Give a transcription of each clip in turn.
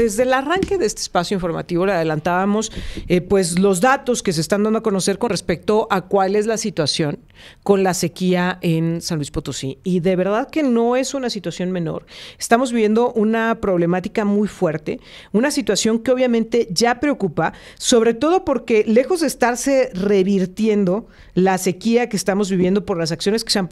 desde el arranque de este espacio informativo le adelantábamos eh, pues los datos que se están dando a conocer con respecto a cuál es la situación con la sequía en San Luis Potosí. Y de verdad que no es una situación menor. Estamos viviendo una problemática muy fuerte, una situación que obviamente ya preocupa, sobre todo porque lejos de estarse revirtiendo la sequía que estamos viviendo por las acciones que se han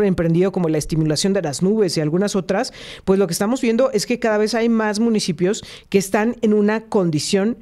emprendido como la estimulación de las nubes y algunas otras, pues lo que estamos viendo es que cada vez hay más municipios que están en una condición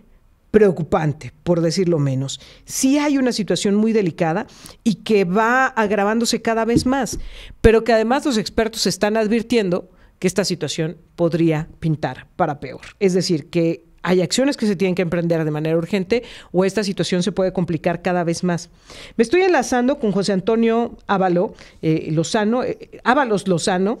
preocupante, por decirlo menos. Sí hay una situación muy delicada y que va agravándose cada vez más, pero que además los expertos están advirtiendo que esta situación podría pintar para peor. Es decir, que hay acciones que se tienen que emprender de manera urgente o esta situación se puede complicar cada vez más. Me estoy enlazando con José Antonio Ávalo, eh, Lozano, eh, Ábalos Lozano,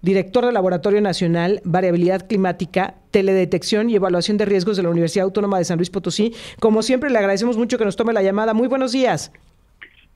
director del Laboratorio Nacional Variabilidad Climática, Teledetección y Evaluación de Riesgos de la Universidad Autónoma de San Luis Potosí. Como siempre, le agradecemos mucho que nos tome la llamada. Muy buenos días.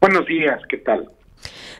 Buenos días, ¿qué tal?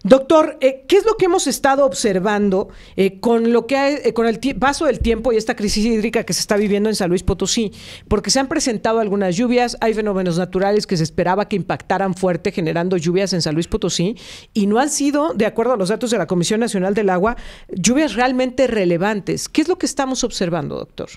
Doctor, eh, ¿qué es lo que hemos estado observando eh, con lo que eh, con el paso del tiempo y esta crisis hídrica que se está viviendo en San Luis Potosí? Porque se han presentado algunas lluvias, hay fenómenos naturales que se esperaba que impactaran fuerte generando lluvias en San Luis Potosí y no han sido, de acuerdo a los datos de la Comisión Nacional del Agua, lluvias realmente relevantes. ¿Qué es lo que estamos observando, doctor?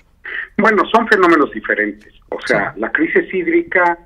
Bueno, son fenómenos diferentes. O sea, la crisis hídrica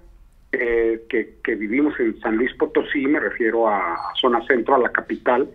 eh, que, vivimos en San Luis Potosí, me refiero a, zona centro, a la capital,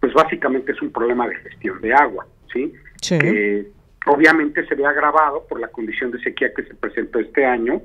pues básicamente es un problema de gestión de agua, ¿sí? obviamente se ve agravado por la condición de sequía que se presentó este año,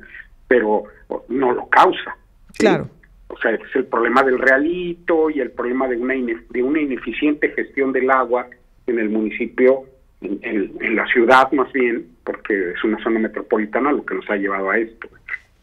pero no lo causa. Claro. O sea, es el problema del realito y el problema de una, de una ineficiente gestión del agua en el municipio, en, en la ciudad más bien, porque es una zona metropolitana lo que nos ha llevado a esto.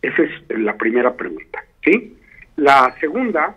Esa es la primera pregunta. ¿sí? La segunda,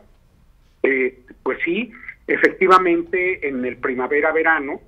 eh, pues sí, efectivamente en el primavera-verano,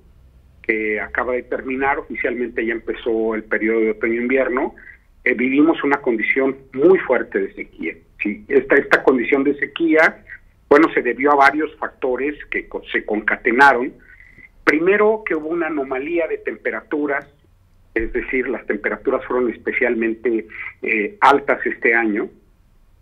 que acaba de terminar, oficialmente ya empezó el periodo de otoño-invierno, eh, vivimos una condición muy fuerte de sequía. ¿sí? Esta, esta condición de sequía, bueno, se debió a varios factores que se concatenaron. Primero, que hubo una anomalía de temperaturas es decir, las temperaturas fueron especialmente eh, altas este año,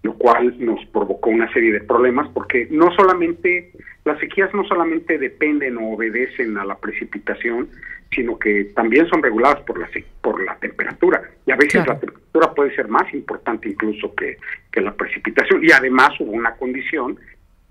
lo cual nos provocó una serie de problemas porque no solamente las sequías no solamente dependen o obedecen a la precipitación, sino que también son reguladas por la por la temperatura. Y a veces la temperatura puede ser más importante incluso que, que la precipitación. Y además hubo una condición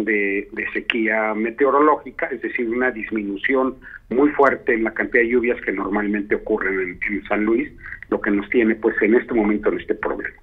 de, sequía meteorológica, es decir, una disminución muy fuerte en la cantidad de lluvias que normalmente ocurren en, San Luis, lo que nos tiene pues en este momento en este problema.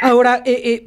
Ahora, eh, eh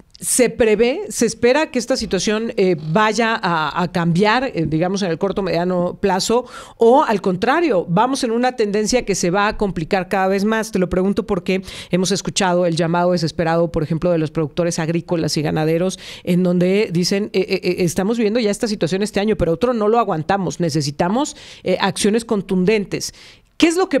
¿Se prevé, se espera que esta situación eh, vaya a, cambiar, eh, digamos, en el corto mediano plazo? ¿O al contrario, vamos en una tendencia que se va a complicar cada vez más? Te lo pregunto porque hemos escuchado el llamado desesperado, por ejemplo, de los productores agrícolas y ganaderos, en donde dicen, eh, estamos viendo ya esta situación este año, pero otro no lo aguantamos, necesitamos acciones contundentes. ¿Qué es lo que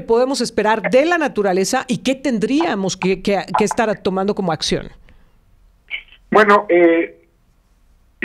podemos esperar de la naturaleza y qué tendríamos que estar tomando como acción? Bueno, eh,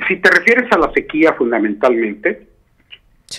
si te refieres a la sequía fundamentalmente,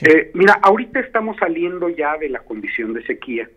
eh, mira, ahorita estamos saliendo ya de la condición de sequía.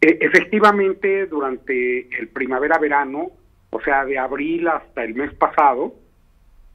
E, efectivamente, durante el primavera-verano, o sea, de abril hasta el mes pasado,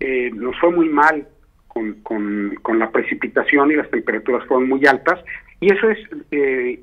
eh, nos fue muy mal con, con, la precipitación y las temperaturas fueron muy altas. Y eso es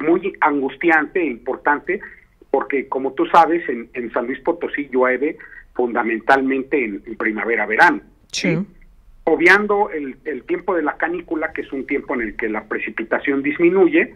muy angustiante e importante porque, como tú sabes, en, en San Luis Potosí llueve fundamentalmente en, primavera-verano. Sí. Obviando el, tiempo de la canícula, que es un tiempo en el que la precipitación disminuye,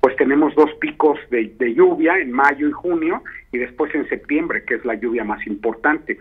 pues tenemos dos picos de, lluvia en mayo y junio y después en septiembre, que es la lluvia más importante.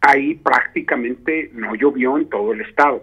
Ahí prácticamente no llovió en todo el estado.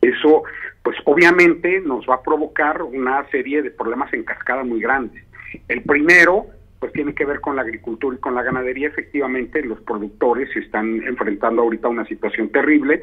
Eso, pues obviamente nos va a provocar una serie de problemas en cascada muy grandes. El primero, pues tiene que ver con la agricultura y con la ganadería. Efectivamente, los productores se están enfrentando ahorita una situación terrible,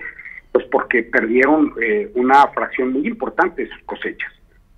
pues porque perdieron eh, una fracción muy importante de sus cosechas.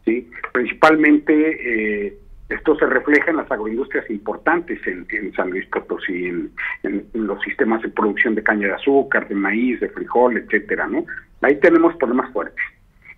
¿sí? Principalmente eh, esto se refleja en las agroindustrias importantes en, San Luis Potosí, en, en, los sistemas de producción de caña de azúcar, de maíz, de frijol, etcétera, ¿no? Ahí tenemos problemas fuertes.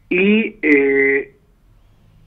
Y eh,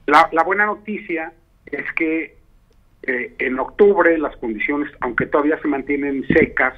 la buena noticia es que eh, en octubre las condiciones, aunque todavía se mantienen secas,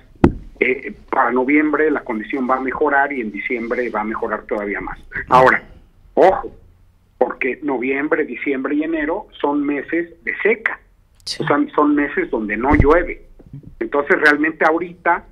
eh, para noviembre la condición va a mejorar y en diciembre va a mejorar todavía más. Ahora, ojo, porque noviembre, diciembre y enero son meses de seca, son, son meses donde no llueve. Entonces realmente ahorita,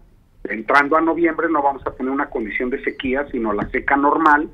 entrando a noviembre, no vamos a tener una condición de sequía, sino la seca normal,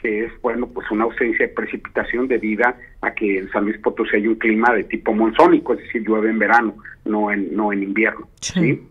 que es, bueno, pues una ausencia de precipitación debida a que en San Luis Potosí hay un clima de tipo monzónico, es decir, llueve en verano, no en, no en invierno. ¿sí?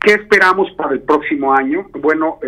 ¿Qué esperamos para el próximo año? Bueno,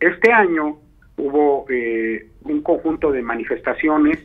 este año hubo eh, un conjunto de manifestaciones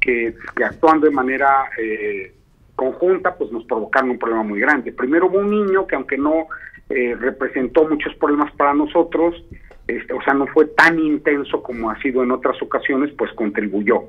que, actuando de manera eh, conjunta, pues nos provocaron un problema muy grande. Primero hubo un niño que aunque no eh, representó muchos problemas para nosotros, este, o sea, no fue tan intenso como ha sido en otras ocasiones, pues contribuyó.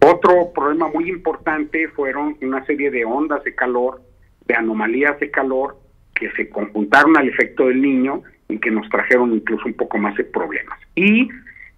Otro problema muy importante fueron una serie de ondas de calor, de anomalías de calor que se conjuntaron al efecto del niño y que nos trajeron incluso un poco más de problemas. Y,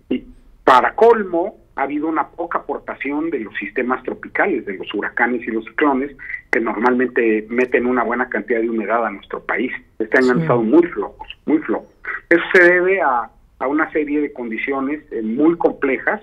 y para colmo, ha habido una poca aportación de los sistemas tropicales, de los huracanes y los ciclones, que normalmente meten una buena cantidad de humedad a nuestro país. Este año han estado muy flojos, muy flojos. Eso se debe a, una serie de condiciones eh, muy complejas,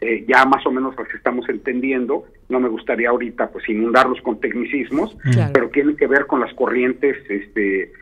eh, ya más o menos las estamos entendiendo, no me gustaría ahorita pues inundarlos con tecnicismos, pero tienen que ver con las corrientes este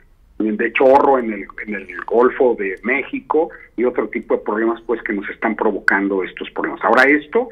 de chorro en el, en el Golfo de México y otro tipo de problemas pues que nos están provocando estos problemas. Ahora esto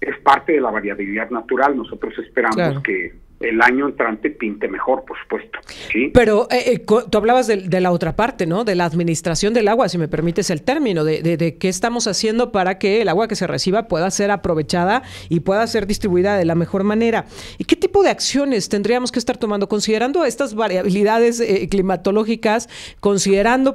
es parte de la variabilidad natural, nosotros esperamos que el año entrante pinte mejor, por supuesto. ¿sí? Pero eh, eh, tú hablabas de, la otra parte, ¿no? De la administración del agua, si me permites el término, de, de, qué estamos haciendo para que el agua que se reciba pueda ser aprovechada y pueda ser distribuida de la mejor manera. ¿Y qué tipo de acciones tendríamos que estar tomando, considerando estas variabilidades eh, climatológicas, considerando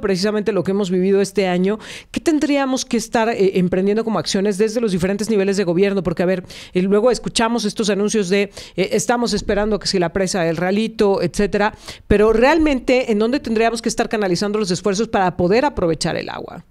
precisamente lo que hemos vivido este año? ¿Qué tendríamos que estar emprendiendo como acciones desde los diferentes niveles de gobierno? Porque, a ver, luego escuchamos estos anuncios de estamos esperando esperando que si la presa del Realito, etcétera, pero realmente en dónde tendríamos que estar canalizando los esfuerzos para poder aprovechar el agua.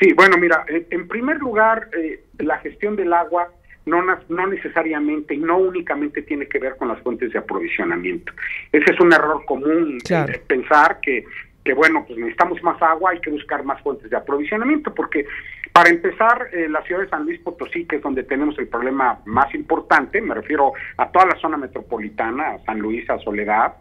Sí, bueno, mira, en, primer lugar, eh, la gestión del agua no, no necesariamente y no únicamente tiene que ver con las fuentes de aprovisionamiento. Ese es un error común, eh, pensar que, que, bueno, pues necesitamos más agua, hay que buscar más fuentes de aprovisionamiento, porque para empezar, eh, la ciudad de San Luis Potosí, que es donde tenemos el problema más importante, me refiero a toda la zona metropolitana, a San Luis, a Soledad,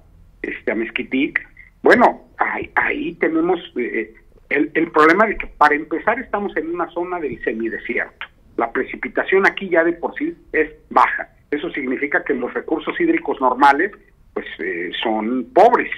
este, a Mezquitic, bueno, ahí, ahí tenemos eh, el, el, problema de que para empezar estamos en una zona del semidesierto. La precipitación aquí ya de por sí es baja. Eso significa que los recursos hídricos normales pues eh, son pobres,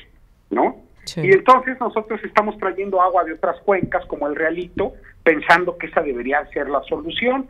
¿no? Y entonces nosotros estamos trayendo agua de otras cuencas como el Realito, pensando que esa debería ser la solución,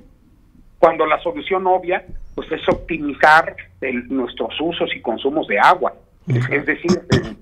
cuando la solución obvia pues es optimizar nuestros usos y consumos de agua. Es, decir,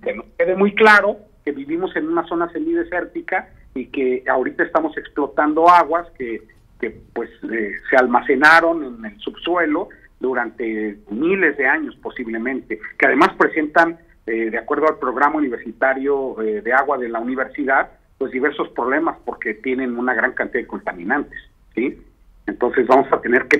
que nos quede muy claro que vivimos en una zona semidesértica y que ahorita estamos explotando aguas que, que pues eh, se almacenaron en el subsuelo durante miles de años posiblemente, que además presentan eh, de acuerdo al programa universitario eh, de agua de la universidad, pues diversos problemas porque tienen una gran cantidad de contaminantes, ¿sí? Entonces vamos a tener que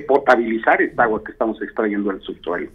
potabilizar esta agua que estamos extrayendo del subsuelo.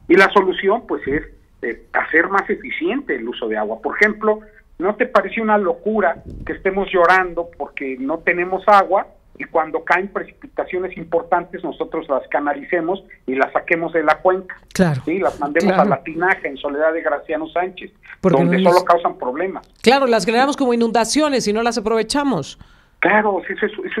Y la solución, pues, es eh, hacer más eficiente el uso de agua. Por ejemplo, ¿no te parece una locura que estemos llorando porque no tenemos agua y cuando caen precipitaciones importantes nosotros las canalicemos y las saquemos de la cuenca. Claro. ¿sí? Las mandemos a la tinaja en Soledad de Graciano Sánchez, donde solo causan problemas. Claro, las generamos como inundaciones y no las aprovechamos. Claro, eso es, eso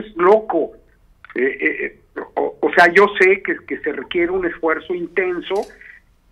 es loco. Eh, eh, eh, o, sea, yo sé que, que se requiere un esfuerzo intenso,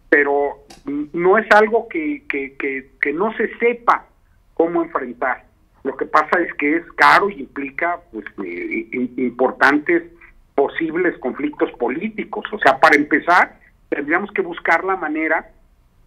pero no es algo que, que, que, que no se sepa cómo enfrentar. Lo que pasa es que es caro y implica pues, eh, importantes posibles conflictos políticos. O sea, para empezar, tendríamos que buscar la manera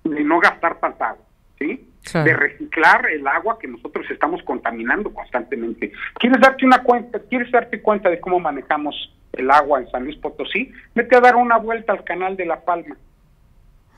de no gastar tanta agua, ¿sí? De reciclar el agua que nosotros estamos contaminando constantemente. ¿Quieres darte una cuenta? ¿Quieres darte cuenta de cómo manejamos el agua en San Luis Potosí? Vete a dar una vuelta al canal de La Palma,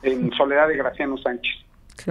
en Soledad de Graciano Sánchez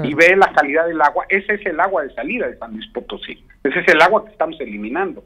y ve la calidad del agua, ese es el agua de salida de San Luis Potosí, ese es el agua que estamos eliminando.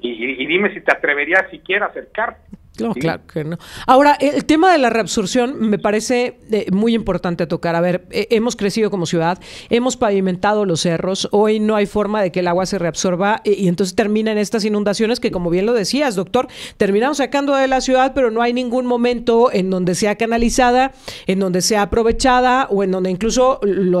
Y, dime si te atreverías siquiera a acercar. No, claro que no. Ahora, el tema de la reabsorción me parece eh, muy importante tocar. A ver, eh, hemos crecido como ciudad, hemos pavimentado los cerros, hoy no hay forma de que el agua se reabsorba eh, y, entonces terminan estas inundaciones que, como bien lo decías, doctor, terminamos sacando de la ciudad, pero no hay ningún momento en donde sea canalizada, en donde sea aprovechada o en donde incluso, lo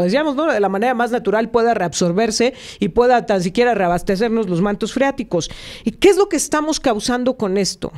decíamos, ¿no? De la manera más natural pueda reabsorberse y pueda tan siquiera reabastecernos los mantos freáticos. ¿Y qué es lo que estamos causando con esto?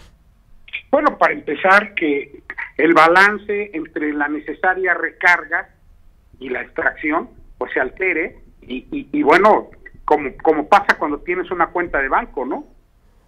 Bueno, para empezar, que el balance entre la necesaria recarga y la extracción pues se altere y, y, bueno, como, como pasa cuando tienes una cuenta de banco, ¿no?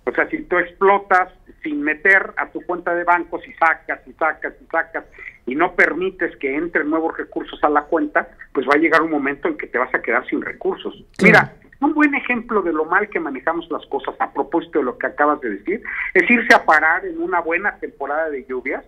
O sea, si tú explotas sin meter a tu cuenta de banco, si sacas y sacas y sacas y no permites que entren nuevos recursos a la cuenta, pues va a llegar un momento en que te vas a quedar sin recursos. Mira, un buen ejemplo de lo mal que manejamos las cosas, a propósito de lo que acabas de decir, es irse a parar en una buena temporada de lluvias,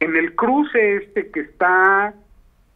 en el cruce este que está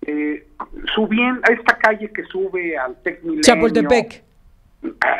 eh, subiendo, a esta calle que sube al Tec Chapultepec.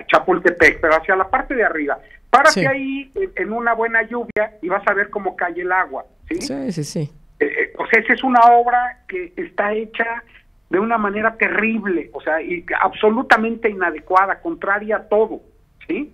Chapultepec, pero hacia la parte de arriba. Párate ahí en, una buena lluvia y vas a ver cómo cae el agua. Sí, sí, sí. sí. Eh, eh, o sea, esa es una obra que está hecha de una manera terrible, o sea, y absolutamente inadecuada, contraria a todo, ¿sí?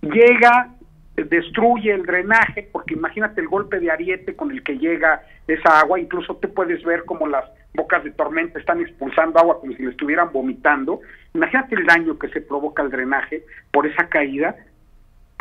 Llega, destruye el drenaje, porque imagínate el golpe de ariete con el que llega esa agua, incluso te puedes ver como las bocas de tormenta están expulsando agua como si le estuvieran vomitando. Imagínate el daño que se provoca el drenaje por esa caída,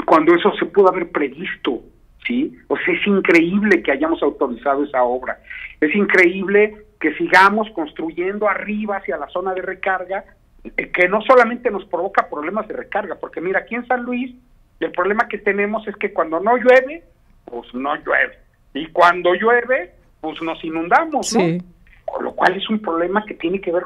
cuando eso se pudo haber previsto, ¿sí? O sea, es increíble que hayamos autorizado esa obra. Es increíble que sigamos construyendo arriba hacia la zona de recarga, eh, que no solamente nos provoca problemas de recarga, porque mira, aquí en San Luis el problema que tenemos es que cuando no llueve, pues no llueve. Y cuando llueve, pues nos inundamos, ¿no? Con lo cual es un problema que tiene que ver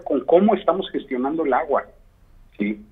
con cómo estamos gestionando el agua. ¿sí?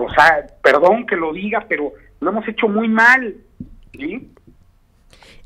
O sea, perdón que lo diga, pero lo hemos hecho muy mal. ¿sí?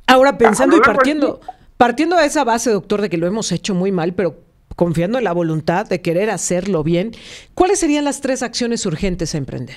Ahora, pensando y partiendo, Partiendo de esa base, doctor, de que lo hemos hecho muy mal, pero confiando en la voluntad de querer hacerlo bien, ¿cuáles serían las tres acciones urgentes a emprender?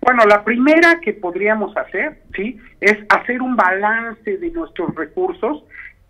Bueno, la primera que podríamos hacer, ¿sí? Es hacer un balance de nuestros recursos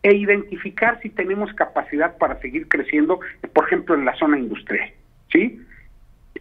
e identificar si tenemos capacidad para seguir creciendo, por ejemplo, en la zona industrial, ¿sí?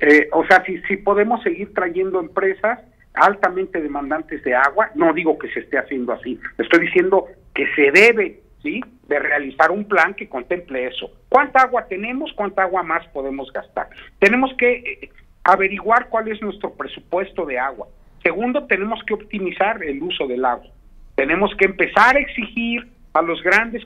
Eh, o sea, si, si podemos seguir trayendo empresas altamente demandantes de agua, no digo que se esté haciendo así, estoy diciendo que se debe, ¿sí?, de realizar un plan que contemple eso. ¿Cuánta agua tenemos? ¿Cuánta agua más podemos gastar? Tenemos que eh, averiguar cuál es nuestro presupuesto de agua. Segundo, tenemos que optimizar el uso del agua. Tenemos que empezar a exigir a los grandes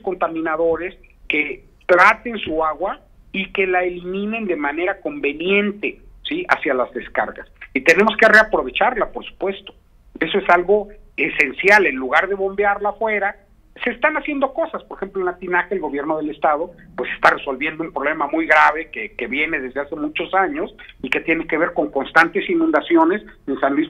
contaminadores que traten su agua y que la eliminen de manera conveniente, ¿sí?, hacia las descargas. Y tenemos que reaprovecharla, por supuesto. Eso es algo esencial. En lugar de bombearla afuera, se están haciendo cosas, por ejemplo en la Tinaje el gobierno del estado pues está resolviendo un problema muy grave que, que, viene desde hace muchos años y que tiene que ver con constantes inundaciones en San Luis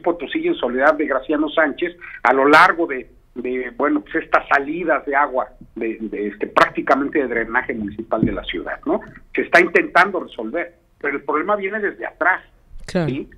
Potosí y en Soledad de Graciano Sánchez a lo largo de, de bueno pues estas salidas de agua de, este prácticamente de drenaje municipal de la ciudad, ¿no? Se está intentando resolver, pero el problema viene desde atrás. ¿sí?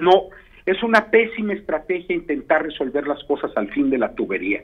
No, es una pésima estrategia intentar resolver las cosas al fin de la tubería.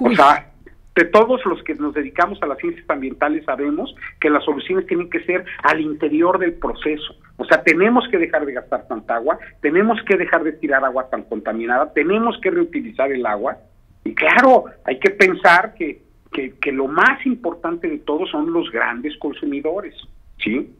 O sea, de todos los que nos dedicamos a las ciencias ambientales sabemos que las soluciones tienen que ser al interior del proceso. O sea, tenemos que dejar de gastar tanta agua, tenemos que dejar de tirar agua tan contaminada, tenemos que reutilizar el agua. Y claro, hay que pensar que, que, que lo más importante de todo son los grandes consumidores, ¿sí?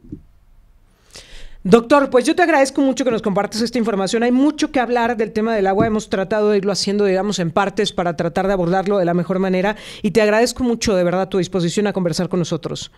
Doctor, pues yo te agradezco mucho que nos compartas esta información. Hay mucho que hablar del tema del agua. Hemos tratado de irlo haciendo, digamos, en partes para tratar de abordarlo de la mejor manera. Y te agradezco mucho, de verdad, tu disposición a conversar con nosotros.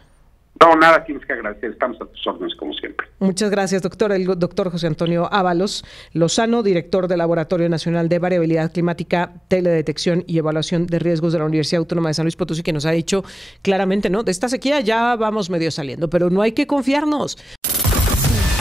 No, nada tienes que agradecer. Estamos a tus órdenes, como siempre. Muchas gracias, doctor. El doctor José Antonio Ábalos Lozano, director del Laboratorio Nacional de Variabilidad Climática, Teledetección y Evaluación de Riesgos de la Universidad Autónoma de San Luis Potosí, que nos ha dicho claramente, ¿no? De esta sequía ya vamos medio saliendo, pero no hay que confiarnos.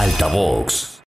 Altavox.